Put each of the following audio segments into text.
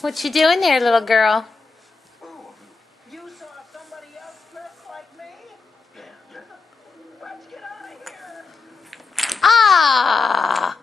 What you doing there, little girl? You saw somebody else dressed like me? Let's get out of here. Ah!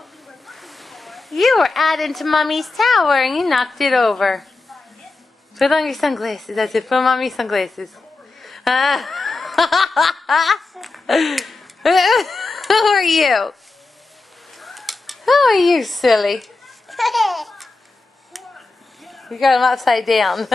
you were adding to Mommy's tower and you knocked it over. Put on your sunglasses. That's it. Put on Mommy's sunglasses. Ah. Who are you? Are you, silly? You got them upside down.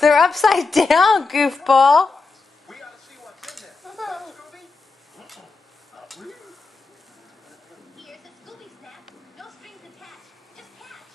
They're upside down, goofball. We ought to see what's in there. Scooby? Here's a Scooby Snack. No strings attached. Just catch.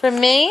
For me?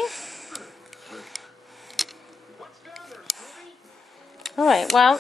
What's down there, Scooby? All right, well,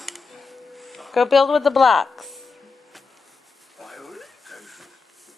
go build with the blocks.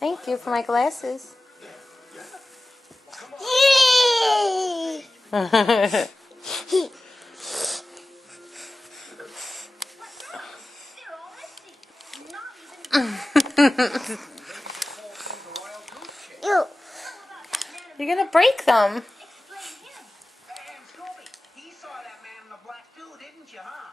Thank you for my glasses. They're all messy. Not even You're gonna break them.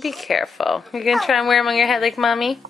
Be careful. You're gonna try and wear them on your head like mommy. He's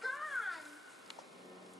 gone.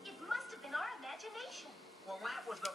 It must have been our imagination. Well, that was the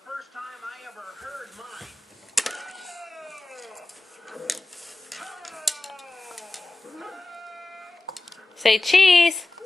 Say cheese.